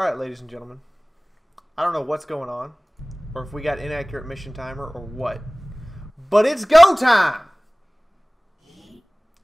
Alright, ladies and gentlemen. I don't know what's going on. Or if we got inaccurate mission timer or what. But it's go time!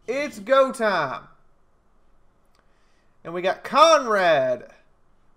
It's go time! And we got Conrad.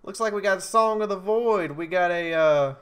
Looks like we got Song of the Void. We got a, uh...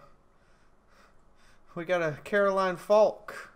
We got a Caroline Falk.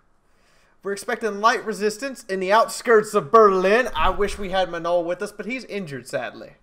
We're expecting light resistance in the outskirts of Berlin. I wish we had Manol with us, but he's injured, sadly.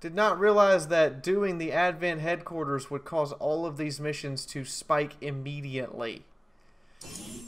Did not realize that doing the Advent headquarters would cause all of these missions to spike immediately.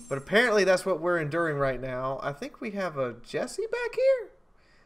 But apparently that's what we're enduring right now. I think we have a Jesse back here?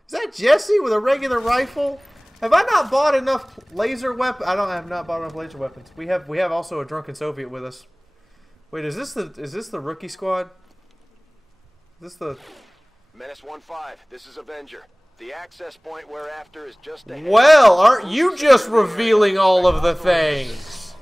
Is that Jesse with a regular rifle? Have I not bought enough laser weapons? I don't I have not bought enough laser weapons. We have we have also a drunken Soviet with us. Wait, is this the is this the rookie squad? Is this the Menace 1-5, this is Avenger. The access point we're after is just ahead. Well, aren't you just revealing all of the things?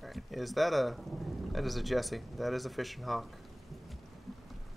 Alright, is that a that is a Jesse. That is a fishing hawk.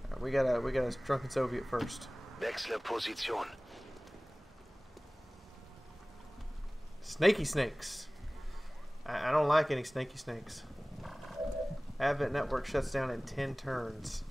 Alright, we got a we got a drunken Soviet first. Wechsle Position. Snaky snakes. I, I don't like any snaky snakes. Advent network shuts down in 10 turns.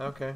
Okay.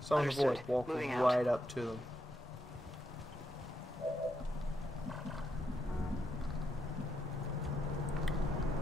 Song of voice. Understood. Walk Moving out. right up to them.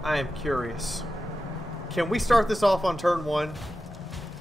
I am curious. Can we start this off on turn one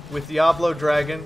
with Diablo Dragon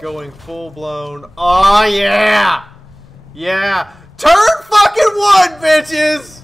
going full blown? Oh yeah, yeah. One, bitches.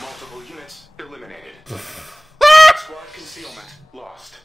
Multiple units eliminated. Squad concealment lost.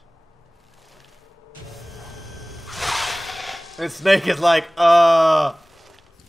And Snake is like, uh,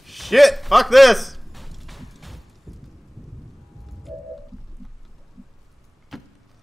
shit, fuck this.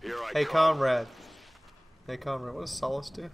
Here I Hey, come. comrade. Hey, comrade. What does Solace do?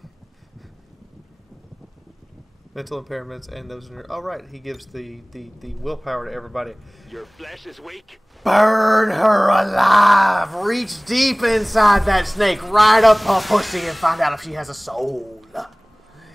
Mental impairments and those. In oh, right. He gives the, the, the willpower to everybody. Your flesh is weak. Burn her alive. Reach deep inside that snake, right up her pussy, and find out if she has a soul.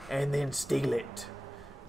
And then steal it.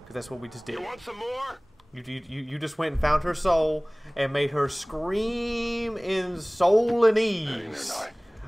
Because that's what we just did. You want some more? You, you, you you just went and found her soul and made her scream in soul and ease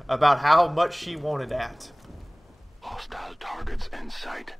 about how much she wanted that. Hostile targets in sight.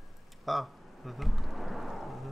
Oh. Mm-hmm. Mm-hmm.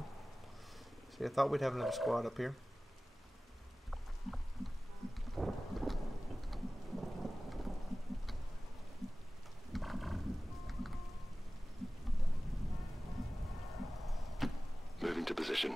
See, I thought we'd have another squad up here. Moving to position.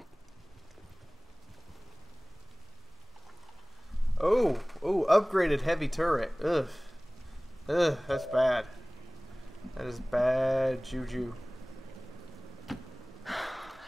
Oh, oh, upgraded heavy turret. Ugh. Ugh, that's bad. That is bad juju.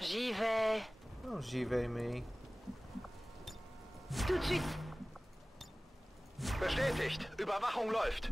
J'y vais. Oh, Jive me. Tout de suite. Bestätigt. Überwachung läuft.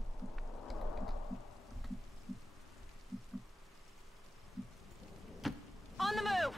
On the move.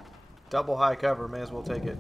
Double high cover, may as well take it.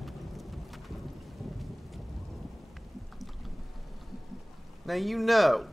Now you know.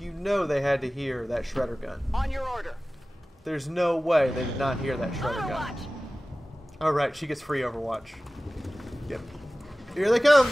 You know they had to hear that shredder gun. On your order. There's no way they did not hear that shredder gun. Alright, she gets free Overwatch. Yep. Here they come!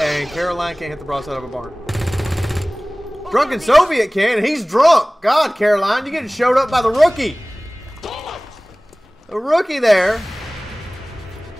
And Caroline can't hit the broadside of a barn. Drunken Soviet can, and he's drunk! God, Caroline, you're getting showed up by the rookie! The rookie there.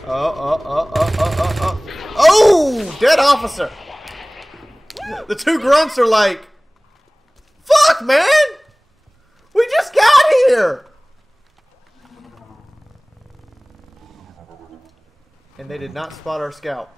Oh, oh, oh, oh, oh, oh, oh. Oh! Dead officer! The two grunts are like, Fuck, man! We just got here! And they did not spot our scout.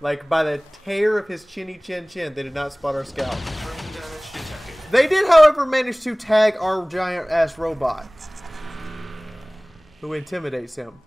Like, by the tear of his chinny chin chin, they did not spot our scout. They did, however, manage to tag our giant ass robot, who intimidates him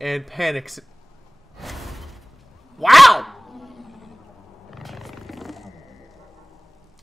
and panics. Wow!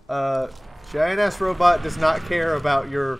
Uh, giant ass robot does not care about your.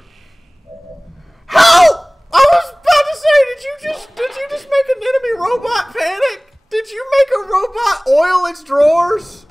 How? I was about to say, did you just did you just make an enemy robot panic? Did you make a robot oil its drawers?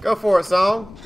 Go for it, song.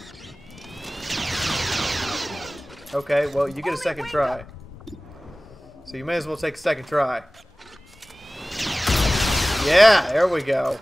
Okay, well, you get a second try. So you may as well take a second try. Yeah, there we go.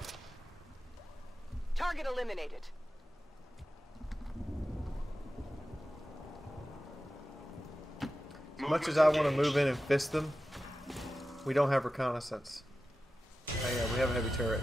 Target eliminated. As much as I want to move in and fist them, we don't have reconnaissance. Oh yeah, we have a heavy turret.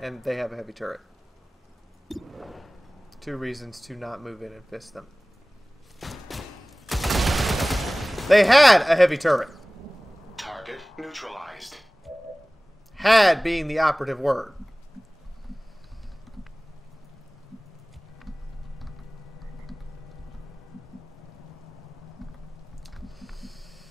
And they have a heavy turret. Two reasons to not move in and fist them. They had a heavy turret. Target neutralized. Had being the operative word.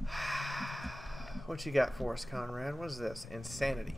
What you got for us, Conrad? What is this? Insanity.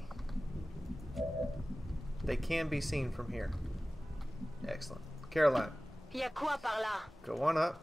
They can be seen from here. Excellent. Caroline, Y'a quoi par là? go on up.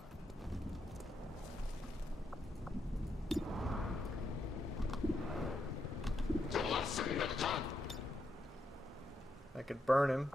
I burn him.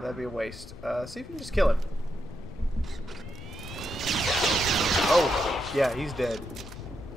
That'd be a waste. Uh, see if you can just kill him. Oh, yeah, he's dead.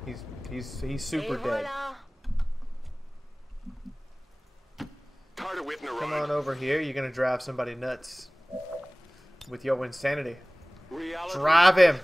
He's he's he's super dead. Come on over here. You're gonna drive somebody nuts with your insanity. Drive him.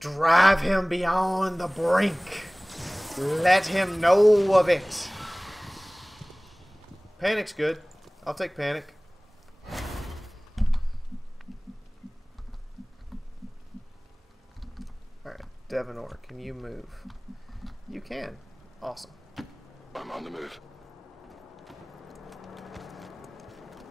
Drive him beyond the brink. Let him know of it. Panic's good. I'll take panic. Alright, Devanor, can you move? You can. Awesome. I'm on the move.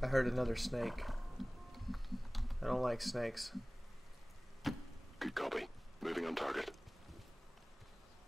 I heard another snake. I don't like snakes. Good copy. Moving on target.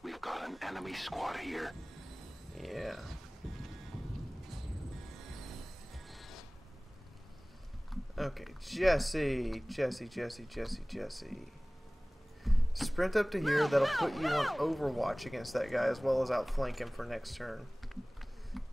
We've got an enemy squad here. Yeah. Okay, Jesse, Jesse, Jesse, Jesse, Jesse. Sprint up to here. That'll put you on Overwatch against that guy, as well as outflank him for next turn.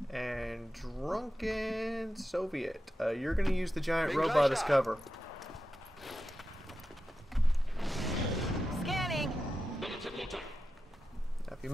And Drunken Soviet. Uh, you're going to use the giant robot as cover.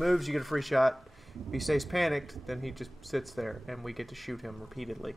Moves, you get a free shot. If he stays panicked, then he just sits there, and we get to shoot him repeatedly.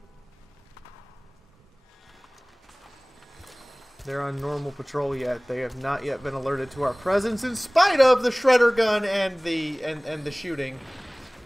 They're on normal patrol yet. They have not yet been alerted to our presence, in spite of the shredder gun and the and and the shooting.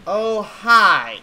Oh hi!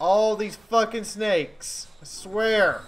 All these fucking snakes! I swear.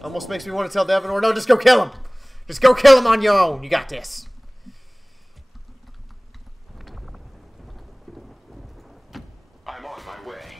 Almost makes me want to tell Devanor, no, just go kill him. Just go kill him on your own. You got this. I'm on my way.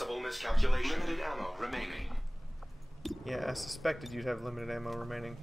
Possible miscalculation. Limited ammo remaining. Yeah, I suspected you'd have limited ammo remaining.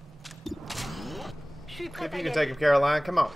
Je See if you can take him, Caroline. Come on.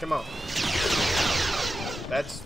Come on. That's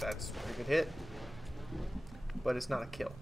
that's a good hit. But it's not a kill.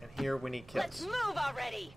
And here we need kills. Let's move already.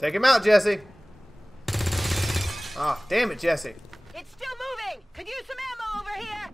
Take him out, Jesse. Ah, damn it, Jesse. It's still moving. Could use some ammo over here.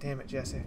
Damn it, Jesse.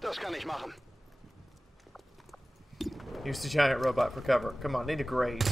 Das kann ich machen. Use the giant robot for cover. Come on, need a graze.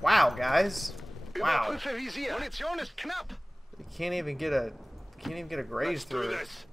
Wow, guys. Wow. Überprüfe Visier. Munition ist knapp. You can't even get a can't even get a graze through it. this.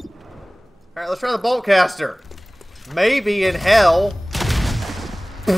All right, let's try the bolt caster. Maybe in hell. the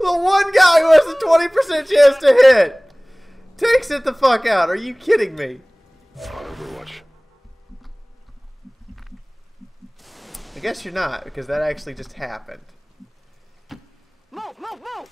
one guy who has a 20% chance to hit takes it the fuck out. Are you kidding me? On Overwatch. I guess you're not because that actually just happened. Move, move, move.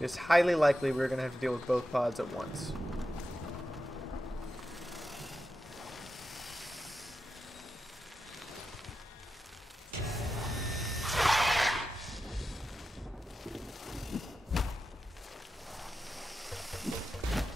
It's highly likely we're going to have to deal with both pods at once.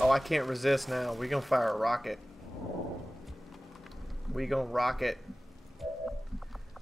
Oh, I can't resist now. We gonna fire a rocket. We gonna rocket.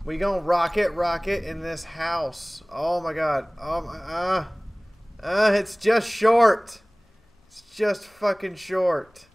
We gonna rocket rocket in this house. Oh my god. Oh my uh uh it's just short. It's just fucking short.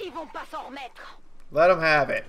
Ils vont pas s'en remettre. Let them have it.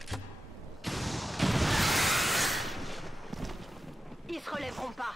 Ils se relèveront pas.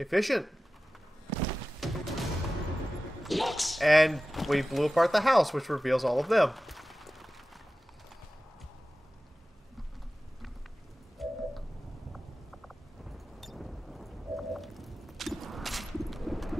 Efficient. And we blew apart the house, which reveals all of them.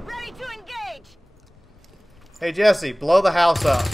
Ready to engage. Hey Jesse, blow the house up.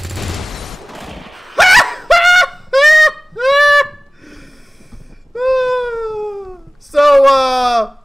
so, uh,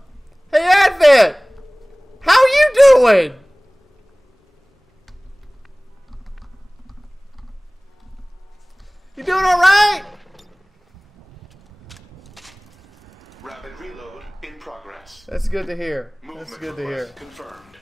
hey Advent, how you doing? You doing all right? Rapid reload in progress. That's good to hear. Movement That's good to hear. confirmed.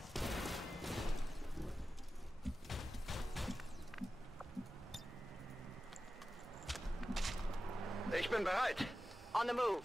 Ich bin bereit. On the move.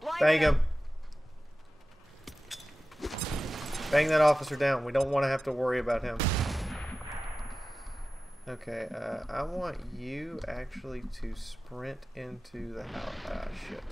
Blind Bang them. him. Bang that officer down. We don't want to have to worry about him. Okay, uh, I want you actually to sprint into the house. Ah, shit.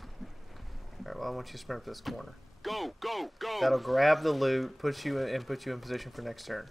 Alright, well, I want you to sprint up this corner. Go, go, go. That'll grab the loot, put you in, and put you in position for next turn.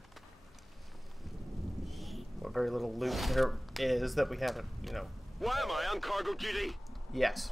What very little loot there is that we haven't, you know. Why am I on cargo duty? Yes.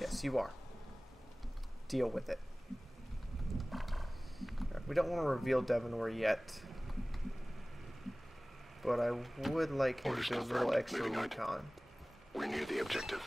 Yes, you are. Deal with it. Alright, We don't want to reveal Devanor yet. But I would like him to do a little extra recon. We're near the objective.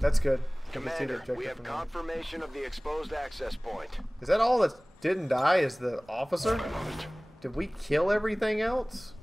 That's good. We can see the Commander, objective we have confirmation of the exposed access point. Is that all that didn't die? Is the officer? I'm on it. Did we kill everything else?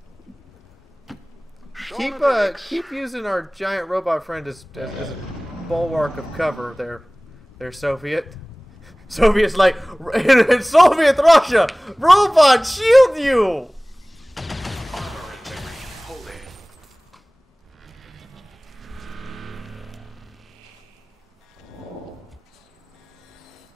Keep uh, keep using our giant robot friend as, as, as a bulwark of cover. There, there, Soviet. Soviet's like in Soviet Russia. Robot, shield you.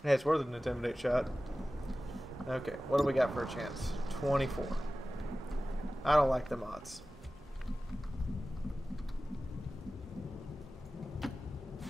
Hey, it's worth an intimidate shot. Okay, what do we got for a chance? 24. I don't like the mods.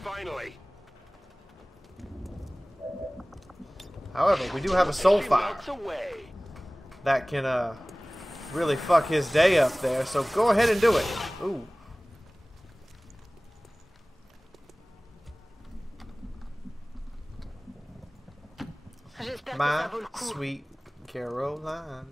Finally. However, we do have a soul She fire that can uh really fuck his day up there. So go ahead and do it. Ooh. J'espère que ça My vaut le coup. sweet Caroline.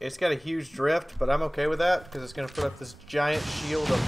It's got a huge drift, but I'm okay with that because it's going to put up this giant shield of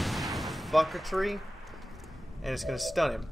fucketry and it's going to stun him.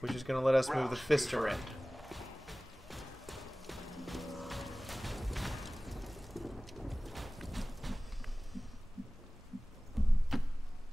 Which is going to let us move the Route fister in.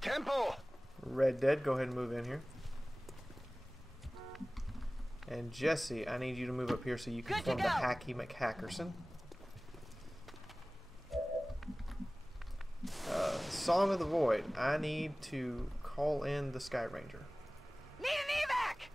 Tempo. Red Dead, go ahead and move in here. And Jesse, I need you to move up here so you can Good form the. Hacky McHackerson. Uh, Song of the Void, I need to call in the Sky Ranger. Need an evac.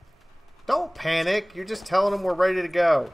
Don't panic, you're just telling them we're ready to go.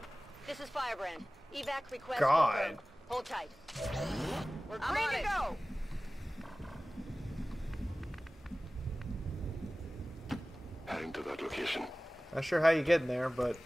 This is Firebrand. Evac request God. confirmed. Hold tight. We're I'm green to it. go. Heading to that location. Not sure how you get in there, but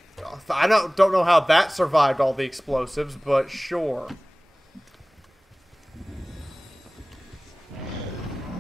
I don't don't know how that survived all the explosives, but sure.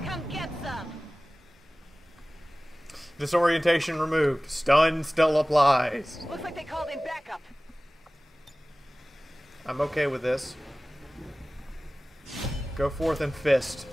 Come get some. Disorientation removed. Stun still applies. Looks like they called in backup. I'm okay with this. Go forth and fist.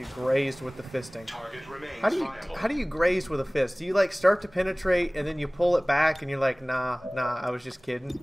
You grazed with the fisting. How do you viable. how do you graze with a fist? Do you like start to penetrate and then you pull it back and you're like, nah, nah, I was just kidding.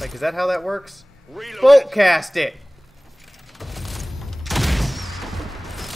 Like, is that how that works? Reload. Bolt cast it.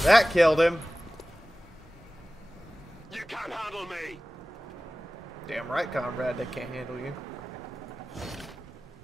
That killed him. You can't handle me. Damn right, comrade, they can't handle you.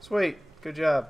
Sweet, good job.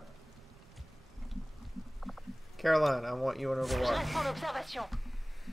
Caroline, I want you in Overwatch.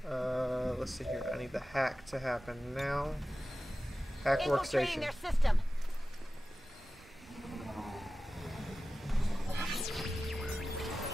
Reste en observation. Uh, let's see here. I need the hack to happen now. Hack workstation. their system.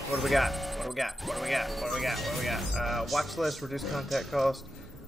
What do we got? What do we got? What do we got? What do we got? What do we got? Uh, watch list, reduce contact cost.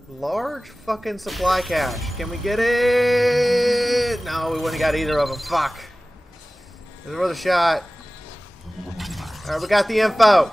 Large fucking supply cache. Can we get it? No, we wouldn't have got either of them. Fuck. There's another shot. Alright, we got the info.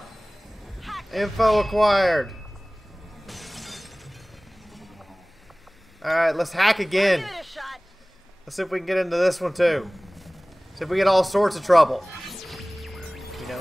Info acquired. Alright, let's hack again. Give it a shot. Let's see if we can get into this one too. See if we get all sorts of trouble. You know,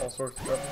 all sorts of trouble.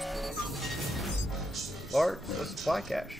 Large, supply cache.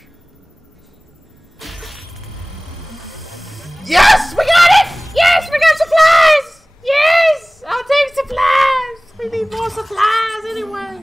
Yes, we got it! Yes, we got supplies! Yes, I'll take supplies. We need more supplies anyway.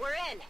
We're in.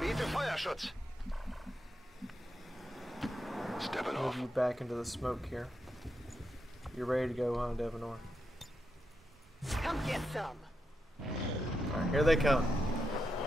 Biete Feuerschutz. Stepping Move off. you back into the smoke here. You're ready to go, huh, Devanor? Come get some. Alright, here they come.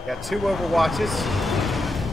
Got two Overwatches.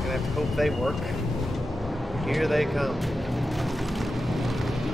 Gonna have to hope they work. Here they come.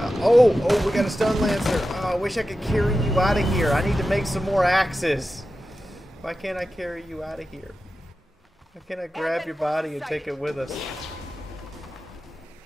Uh, oh, oh, we got a stun lancer. Oh, I wish I could carry you out of here. I need to make some more axes. Why can't I carry you out of here? Why can't I grab your body and take it with us?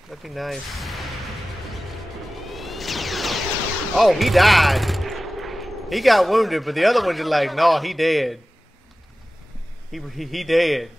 That'd be nice. Oh, he died. He got wounded, but the other one's just like, no, he dead. He, he, he dead.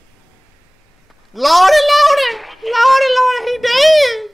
Lordy, lordy! Lordy, lordy, he dead!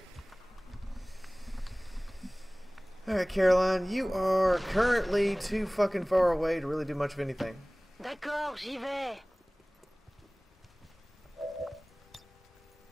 Alright, Caroline, you are currently too fucking far away to really do much of anything. D'accord, j'y vais.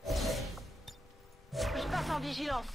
Je passe en vigilance.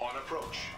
On approach.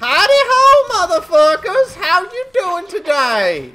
Howdy ho, motherfuckers! How you doing today?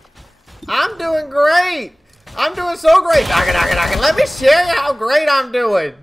I'm doing great! I'm doing so great! Knockin', knockin', knockin'. Let me share you how great I'm doing!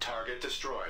Target destroyed.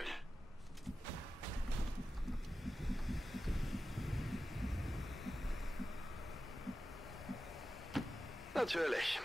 Natürlich.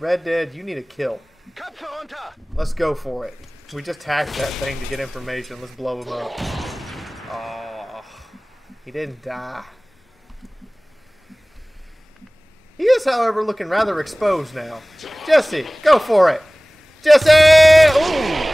Red Dead, you need a kill. Let's go for it. We just hacked that thing to get information. Let's blow him up. Oh, he didn't die. He is, however, looking rather exposed now. Jesse, go for it. Jesse! Ooh!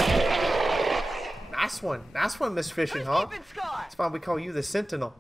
Nice one. Nice one, Miss Fishing Who's Hawk. keeping score? That's why we call you the Sentinel.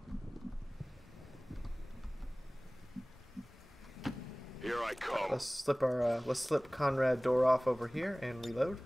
Here I come. Let's slip our uh, let's slip Conrad door off over here and reload.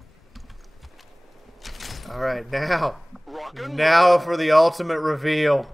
All right, now, now for the ultimate reveal.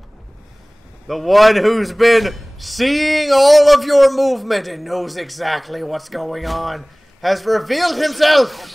The one who's been seeing all of your movement and knows exactly what's going on has revealed himself.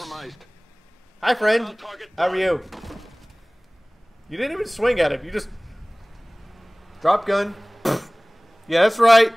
Hi, friend. How are you? You didn't even swing at him. You just drop gun. yeah, that's right.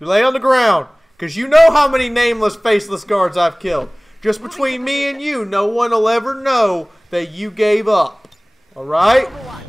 You lay on the ground. Because you know how many nameless, faceless guards I've killed. Just between me and you, no one will ever know that you gave up. Alright?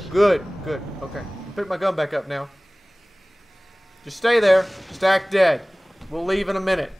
Good, good. Okay. Pick my gun back up now. Just stay there. Just act dead. We'll leave in a minute.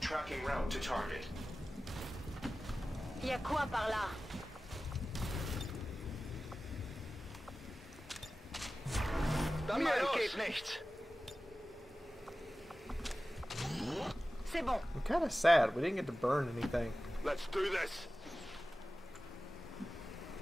Tracking route to target. Y a quoi par là? Mir entgeht nichts. C'est bon. I'm kind of sad. We didn't get to burn anything. Let's do this.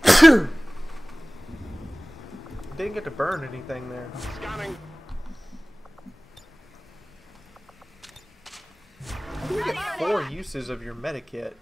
Didn't get to burn anything there. Scanning. You get four uses of your medikit.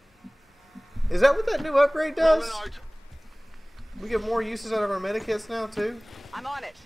Is that what that new upgrade does? We get more uses out of our medikits now too. I'm on it.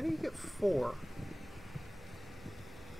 How do you get four?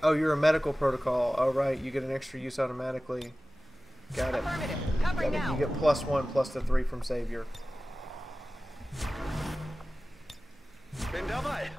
Oh, you're a medical protocol. Oh, right. You get an extra use automatically. Got it. Affirmative. Got it. now. You get plus one, plus the three from Savior.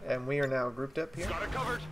And we are now grouped up here. Got it covered.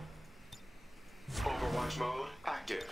Overwatch mode active.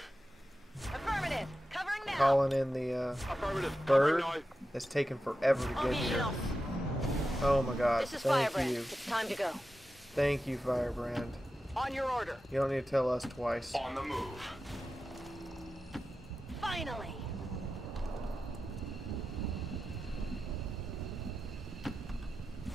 Affirmative. Covering now. Calling in the, uh, Affirmative. Bird. Covering now. it's taken forever to get here. Oh my god. This is Thank Firebrand. you. It's time to go. Thank you, Firebrand. On your order. You don't need to tell us twice. On the move. Finally.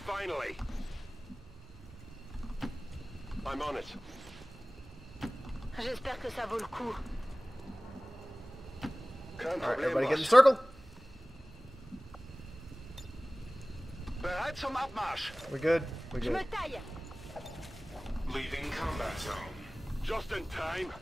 Finally. I'm on it. J'espère que ça vaut le coup. Alright, everybody get in the circle. Bereit zum Abmarsch. We good? We Je good. Me taille. Leaving combat zone. Just in time.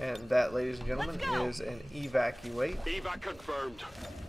And that, ladies and gentlemen, is an evacuate Evac confirmed.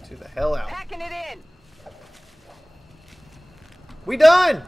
to the hell out. Packing it in. We done!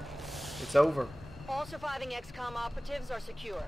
It's over. All surviving XCOM operatives are secure.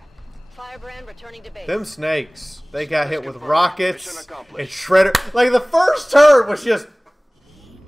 Firebrand returning to base. Them snakes, they got hit with rockets Mission and accomplished. shredder. Like the first turn was just.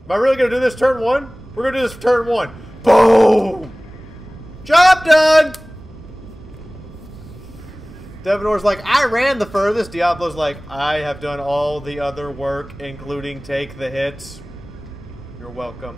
Am I really gonna do this turn one? We're gonna do this turn one. Boom! Job done! Devanor's like, I ran the furthest. Diablo's like, I have done all the other work, including take the hits. You're welcome.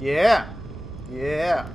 Yeah. Yeah.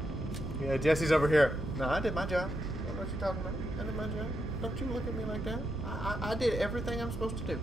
Yeah, Jesse's over here. No, I did my job. I don't know what you're talking about. I did my job. Don't you look at me like that. I, I, I did everything I'm supposed to do.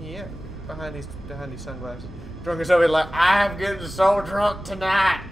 Yeah. Behind these behind these sunglasses. Drunk as over like, I'm getting so drunk tonight.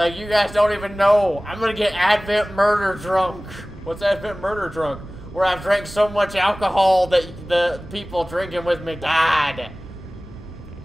Like you guys don't even know. I'm gonna get Advent murder drunk. What's Advent murder drunk? Where I've drank so much alcohol that the people drinking with me died.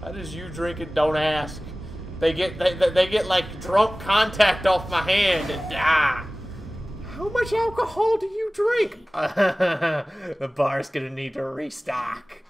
How does you drink it? Don't ask. They get they, they, get like drunk contact off my hand and die. How much alcohol do you drink? the bar's gonna need to restock.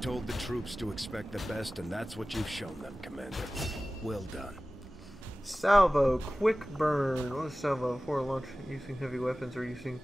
Told the troops to expect the best, and that's what you've shown them, Commander. Well done. Salvo, quick burn. What is salvo? For launch using heavy weapons or using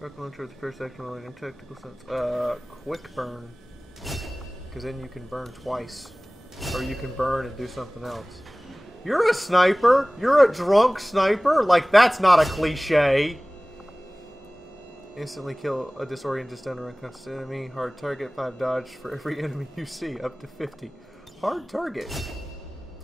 rocket launcher with first action in tactical sense. Uh, quick burn. Because then you can burn twice. Or you can burn and do something else. You're a sniper? You're a drunk sniper? Like, that's not a cliche. Instantly kill a disoriented stun or unconscious enemy. Hard target, 5 dodge for every enemy you see, up to 50. Hard target.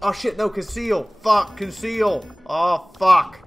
Oh shit, no, conceal. Fuck, conceal. Oh, fuck.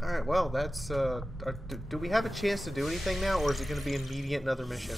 Alright, well, that's, uh, are, do, do we have a chance to do anything now, or is it going to be immediate another mission?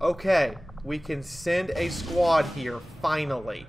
Okay, we can send a squad here, finally.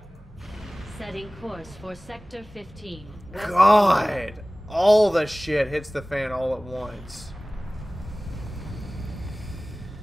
Setting course for Sector 15. God! All the shit hits the fan all at once.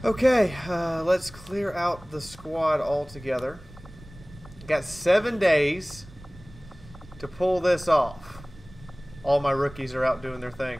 Okay, uh, let's clear out the squad altogether. Got seven days to pull this off. All my rookies are out doing their thing.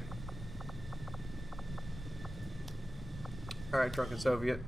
Alright, Drunken Soviet.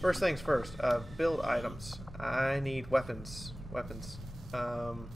First things first, uh, build items. I need weapons. Weapons. Um,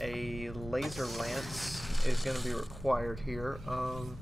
a laser lance is going to be required here. Um,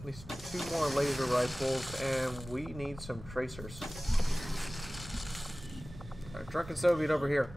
at least two more laser rifles, and we need some tracers. Alright, Drunken Soviet over here.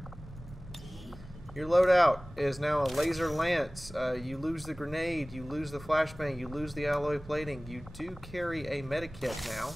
Your loadout is now a laser lance. Uh, you lose the grenade, you lose the flashbang, you lose the alloy plating. You do carry a medikit now,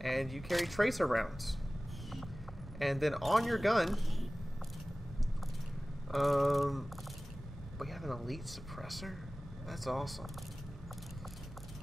and you carry tracer rounds. And then on your gun, um, we have an elite suppressor. That's awesome.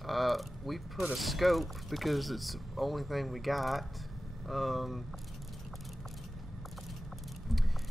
Uh, we put a scope because it's the only thing we got. Um,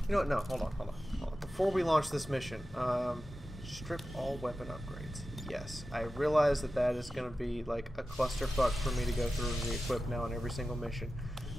you know what? No, hold on, hold on, hold on. Before we launch this mission, um, Strip all weapon upgrades. Yes, I realize that that is going to be like a clusterfuck for me to go through and re-equip now on every single mission.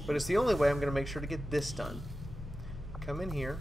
But it's the only way I'm going to make sure to get this done. Come in here.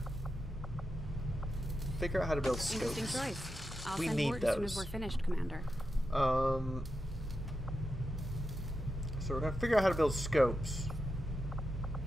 Figure out how to build scopes. Interesting choice. I'll We need word as soon as those. we're finished, Commander. Um, so we're to figure out how to build scopes.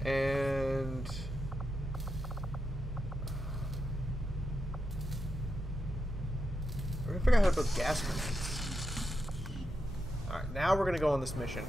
And... We're to figure out how to build gas grenades. Alright, now we're going to go on this mission.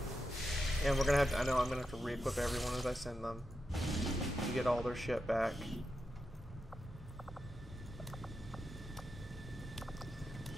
And we're going to have to... I know I'm going to have to re-equip everyone as I send them. To get all their shit back.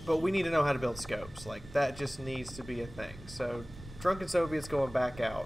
But we need to know how to build scopes. Like, that just needs to be a thing. So, Drunken Soviet's going back out.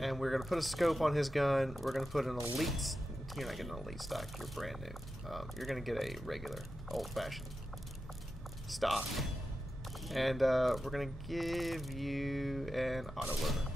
And we're going to put a scope on his gun. We're going to put an elite... You're not getting an elite stock. You're brand new. Um, you're going to get a regular, old-fashioned stock. And uh, we're going to give you an auto loader.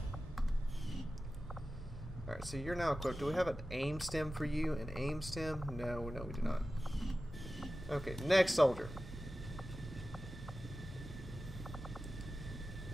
Alright, so you're now equipped. Do we have an aim stem for you? An aim stem? No, no, we do not. Okay, next soldier.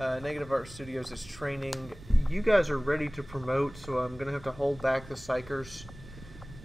Uh, Negative Art Studios is training. You guys are ready to promote, so I'm gonna have to hold back the psychers.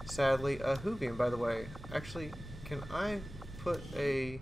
Sadly, uh, Hoovian, by the way. Actually, can I put a?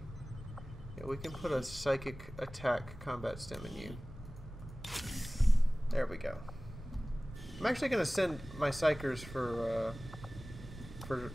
Yeah, we can put a psychic attack combat stem in you. There we go. I'm actually gonna send my psychers for uh, for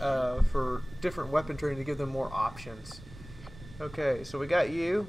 uh, for different weapon training to give them more options. Okay, so we got you.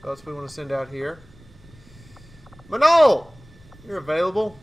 What else we want to send out here? Manol! You're available.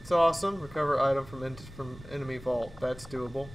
It's awesome. Recover item from from enemy vault. That's doable.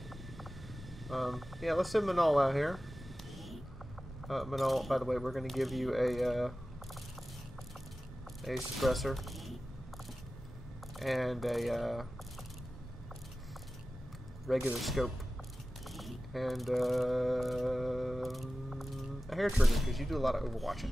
Um, yeah, let's send Manol out here. Uh, Manol, by the way, we're going to give you a uh, a suppressor and a uh, regular scope and uh, a hair trigger because you do a lot of overwatching.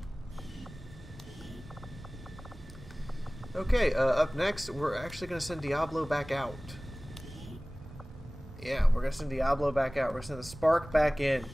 Okay, uh, up next, we're actually going to send Diablo back out. Yeah, we're going to send Diablo back out. We're going to send the Spark back in.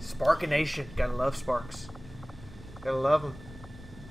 Sparkination. Gotta love Sparks. Gotta love them.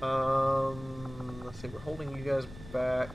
Um, let's see, we're holding you guys back.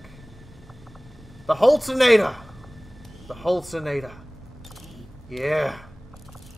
The Holzinator! The Holzinator. Yeah.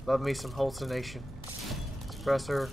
Love me some Holzination. Suppressor.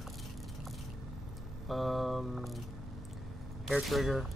Um, hair trigger.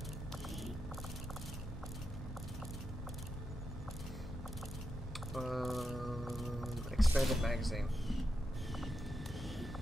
Um, expanded magazine.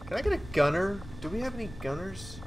Can I get a gunner? Do we have any gunners?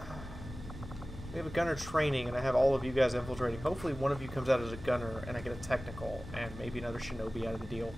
We have a gunner training, and I have all of you guys infiltrating. Hopefully one of you comes out as a gunner, and I get a technical, and maybe another shinobi out of the deal.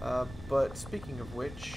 Uh, but speaking of which...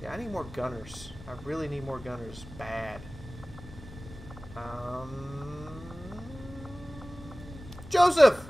Yeah, I need more gunners. I really need more gunners. Bad. Um... Joseph!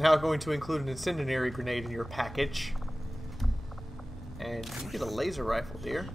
Now going to include an incendiary grenade in your package. And you get a laser rifle, dear.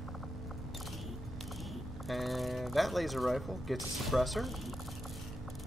And that laser rifle gets a suppressor.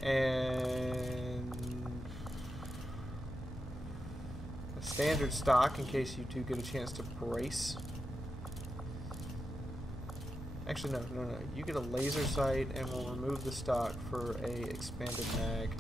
And a standard stock in case you do get a chance to brace. Actually, no, no, no. You get a laser sight and we'll remove the stock for a expanded mag.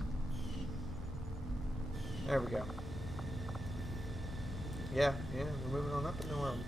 There we go. Yeah, yeah, we're moving on up in the world.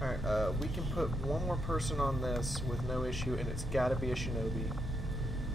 Alright, uh, we can put one more person on this with no issue, and it's gotta be a shinobi.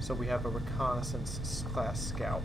So we have a reconnaissance class scout.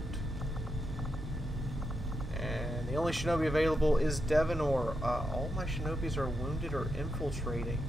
And the only shinobi available is Devanor. Uh, all my shinobis are wounded or infiltrating.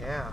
Yeah.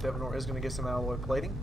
Devanor is going to get some alloy plating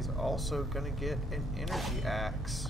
he's also going to get an energy axe.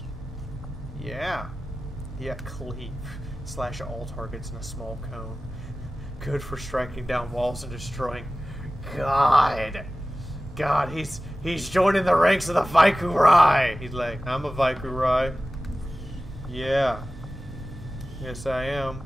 Yeah. Yeah, cleave. Slash all targets in a small cone. Good for striking down walls and destroying. God! God, he's he's joining the ranks of the Vaikurai! He's like, I'm a Vaikurai. Yeah. Yes, I am.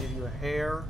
Give you a hair.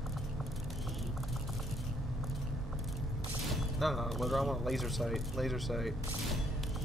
No, no, no, I want a laser sight. Laser sight.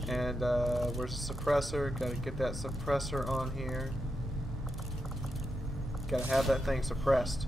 And uh, where's the suppressor? Gotta get that suppressor on here. Gotta have that thing suppressed.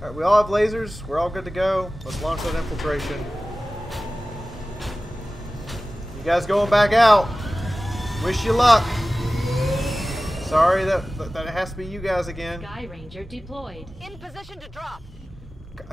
Alright, we all have lasers. We're all good to go. Let's launch that infiltration. You guys going back out. Wish you luck. Sorry that, that, that it has to be you guys again. Skyranger deployed. In position to drop.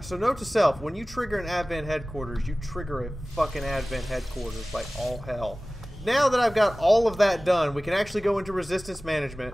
So note to self, when you trigger an Advent headquarters, you trigger a fucking Advent headquarters like all hell. Now that I've got all of that done, we can actually go into resistance management.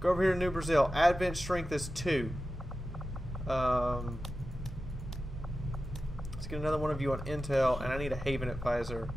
Go over here to New Brazil. Advent strength is 2. Um, let's get another one of you on Intel, and I need a Haven advisor.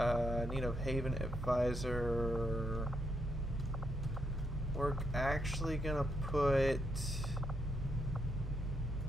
Uh, I need a Haven advisor. We're actually going to put...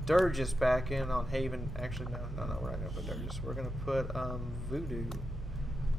Durgis back in on Haven. Actually, no, no, no, we're not going to put Durgis. We're going to put um, Voodoo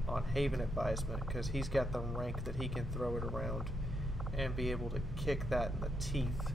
on Haven Advisement because he's got the rank that he can throw it around and be able to kick that in the teeth.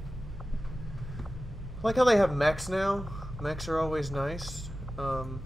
Like how they have mechs now. Mechs are always nice. Um,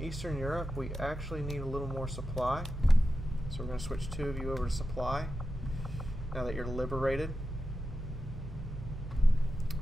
Eastern Europe, we actually need a little more supply. So we're going to switch two of you over to supply now that you're liberated.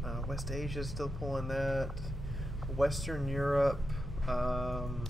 Uh, West Asia is still pulling that. Western Europe, um,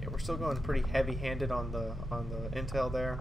yeah, we're still going pretty heavy-handed on the on the intel there.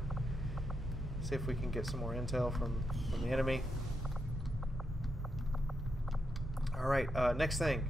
See if we can get some more intel from from the enemy. All right, uh, next thing,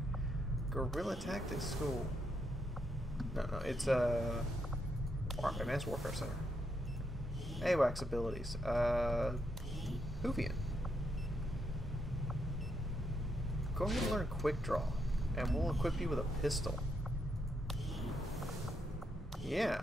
guerrilla tactics school. No, no, it's a uh, advanced warfare center. AWACS abilities. Uh, Hoovian. Go ahead and learn Quick Draw, and we'll equip you with a pistol. Yeah,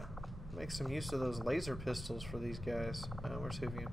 make some use of those laser pistols for these guys. Uh, where's Hoovian?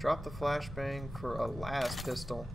Drop the flashbang for a last pistol.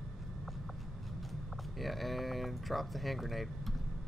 Yeah, and drop the hand grenade.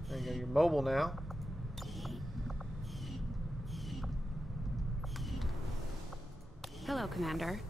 There you go, you're mobile now. Hello, Commander.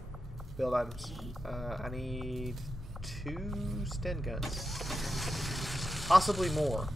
Build items. Uh, I need two Sten guns. Possibly more,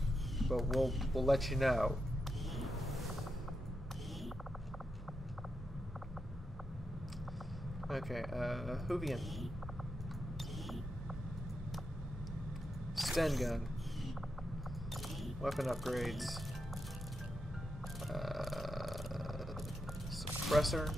but we'll we'll let you know. Okay, uh, Hoovian. Sten gun. Weapon upgrades. Uh, suppressor.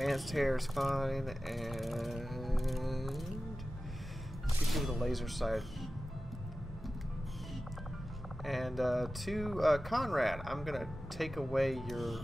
Advanced hair is fine, and get you a laser sight. And uh, to uh, Conrad, I'm gonna take away your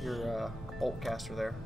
your uh, bolt caster there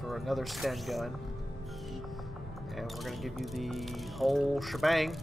for another Sten gun, and we're gonna give you the whole shebang.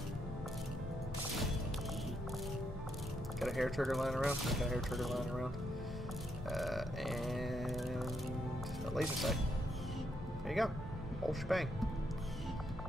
Got a hair trigger lying around. Got a hair trigger lying around. Uh, and a laser sight. There you go. Whole shebang.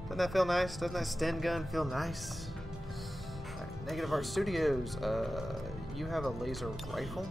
Doesn't that feel nice? Doesn't that Sten gun feel nice? Right, Negative Art Studios. Uh, you have a laser rifle.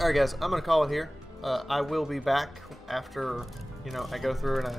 Alright guys, I'm going to call it here. Uh, I will be back after, you know, I go through and I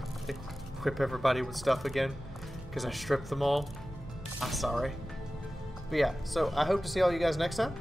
equip everybody with stuff again. Because I stripped them all. I'm sorry. But yeah, so I hope to see all you guys next time.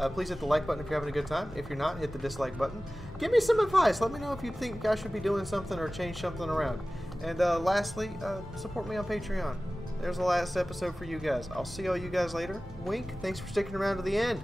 Uh, please hit the like button if you're having a good time. If you're not, hit the dislike button. Give me some advice. Let me know if you think I should be doing something or change something around. And uh, lastly, uh, support me on Patreon. There's the last episode for you guys. I'll see all you guys later. Wink. Thanks for sticking around to the end.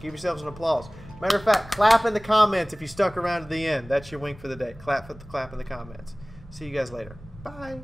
Give yourselves an applause. Matter of fact, clap in the comments if you stuck around to the end. That's your wink for the day. Clap clap in the comments. See you guys later. Bye.